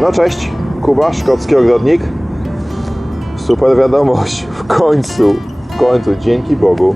No cześć, Kuba, szkocki ogrodnik. Super wiadomość, w końcu, w końcu, dzięki Bogu,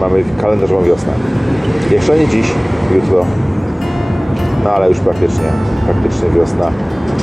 mamy kalendarzową wiosnę. Jeszcze nie dziś, jutro, no ale już praktycznie, praktycznie wiosna.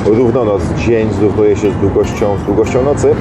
Równonoc, dzień zrównuje się z długością, z długością nocy.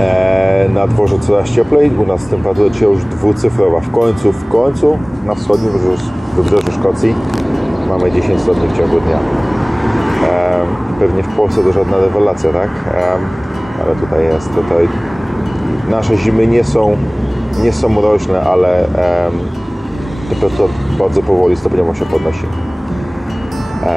Eee, na dworze coraz cieplej, u nas temperatura dzisiaj już dwucyfrowa. W końcu, w końcu na wschodnim wybrzeżu, Szkocji mamy 10 stopni w ciągu dnia. Pewnie w Polsce to żadna rewelacja, tak? Ale tutaj jest, tutaj nasze zimy nie są, nie są mroźne, ale em, temperatura bardzo powoli stopniowo się podnosi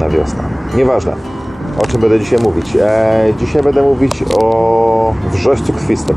na wiosnę. Nieważne, o czym będę dzisiaj mówić. E, dzisiaj będę mówić o wrzoścu krwistym.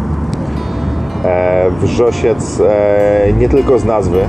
E, wrzosiec e, nie tylko z nazwy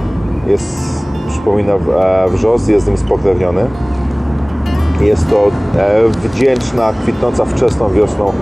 jest, przypomina wrzos, jest z nim spokrewniony. Jest to e, wdzięczna, kwitnąca wczesną wiosną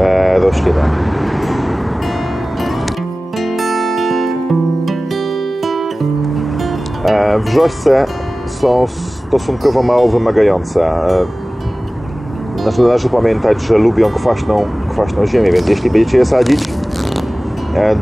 e, roślina. E, wrzośce są stosunkowo mało wymagające. Znaczy należy pamiętać, że lubią kwaśną, kwaśną ziemię, więc jeśli będziecie je sadzić,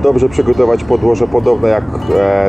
dobrze przygotować podłoże podobne jak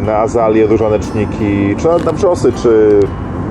na azalie, różaneczniki, czy na wrzosy, czy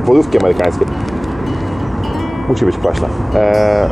wodówki amerykańskie. Musi być kwaśna. E,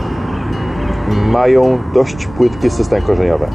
mają dość płytki system korzeniowy.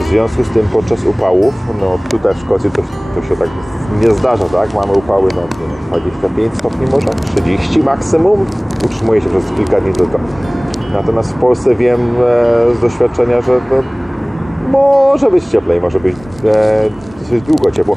W związku z tym podczas upałów, no tutaj w Szkocji to, to się tak nie zdarza, tak? Mamy upały no, wiem, 25 stopni może, 30 maksimum. Utrzymuje się przez kilka dni tylko. Natomiast w Polsce wiem e, z doświadczenia, że to może być cieplej, może być e, długo ciepło,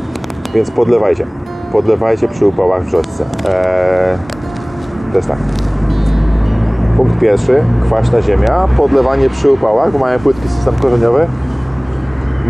więc podlewajcie. Podlewajcie przy upałach w wrzośce. E, to jest tak. Punkt pierwszy, kwaśna ziemia, podlewanie przy upałach, bo mają płytki system korzeniowy.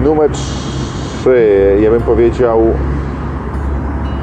Numer trzy, ja bym powiedział,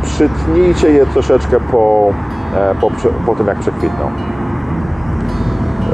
przytnijcie je troszeczkę po, e, po, po tym, jak przekwitną.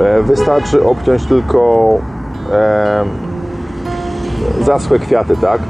E, Wystarczy obciąć tylko e, zaschłe kwiaty, tak?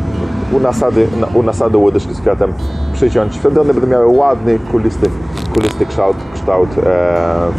U nasady, na- u nasady łodyżki z kwiatem przyciąć. Wtedy one będą miały ładny, kulisty, kulisty kształt, kształt e,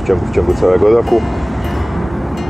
w, ciągu, w ciągu całego roku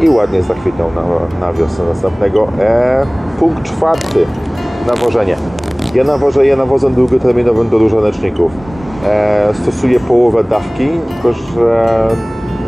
i ładnie zakwitną na, na wiosnę następnego. E, punkt czwarty. Nawożenie. Ja nawożę je nawozem długoterminowym do różaneczników. E, stosuję połowę dawki, tylko że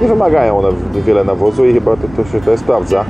nie wymagają one wiele nawozu i chyba to, to się to sprawdza.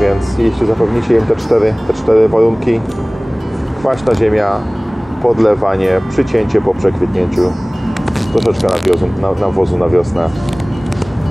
Więc jeśli zapewnicie im te cztery, te cztery warunki, kwaśna ziemia, podlewanie, przycięcie po przekwitnięciu, troszeczkę nawiozu, na, nawozu na wiosnę,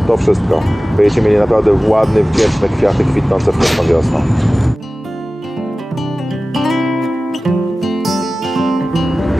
to wszystko. Będziecie mieli naprawdę ładne, wdzięczne kwiaty kwitnące wczesną wiosną.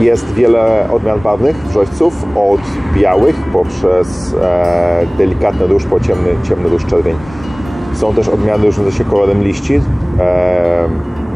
Jest wiele odmian barwnych wrzośców, od białych poprzez e, delikatny róż po ciemny, ciemny róż czerwień. Są też odmiany różniące się kolorem liści. E,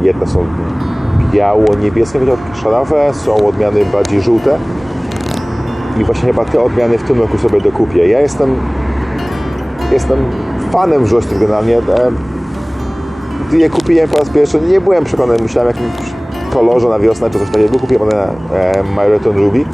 jedne są biało-niebieskie, chociaż szarawe, są odmiany bardziej żółte. I właśnie chyba te odmiany w tym roku sobie dokupię. Ja jestem jestem fanem wrzośni generalnie. E, Gdy je kupiłem po raz pierwszy, nie byłem przekonany, myślałem o jakimś kolorze na wiosnę czy coś takiego. Kupiłem one e, Myreton Ruby.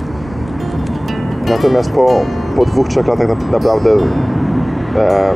Natomiast po, po dwóch, trzech latach na, naprawdę e,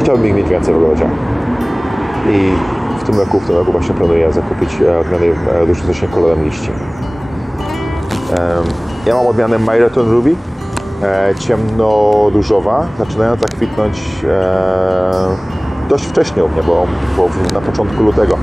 chciałbym ich mieć więcej w ogrodzie. I w tym roku, w tym roku właśnie planuję zakupić e, odmiany e, różniące się kolorem liści. Ja mam odmianę Myreton Ruby, e, ciemno-różowa, zaczynająca kwitnąć e, dość wcześnie u mnie, bo, bo na początku lutego.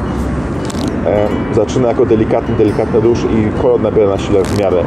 E, zaczyna jako delikatny, delikatny róż i kolor nabiera na sile w miarę,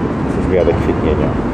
w miarę kwitnienia.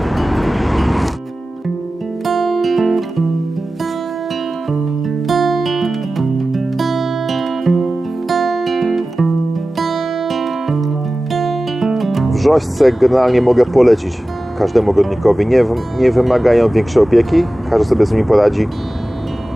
Wrzośce generalnie mogę polecić każdemu ogrodnikowi. Nie, nie wymagają większej opieki, każdy sobie z nimi poradzi.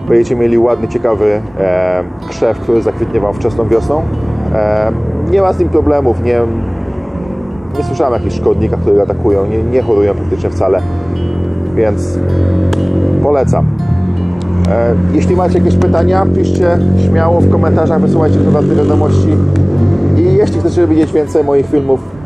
Będziecie mieli ładny, ciekawy e, krzew, który zakwitnie Wam wczesną wiosną. E, nie ma z nim problemów, nie, nie słyszałem jakichś szkodnikach, które atakują, nie, nie chorują praktycznie wcale, więc polecam. E, jeśli macie jakieś pytania, piszcie śmiało w komentarzach, wysyłajcie prywatne wiadomości. I jeśli chcecie widzieć więcej moich filmów,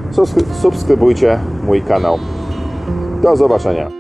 subskrybujcie mój kanał. Do zobaczenia.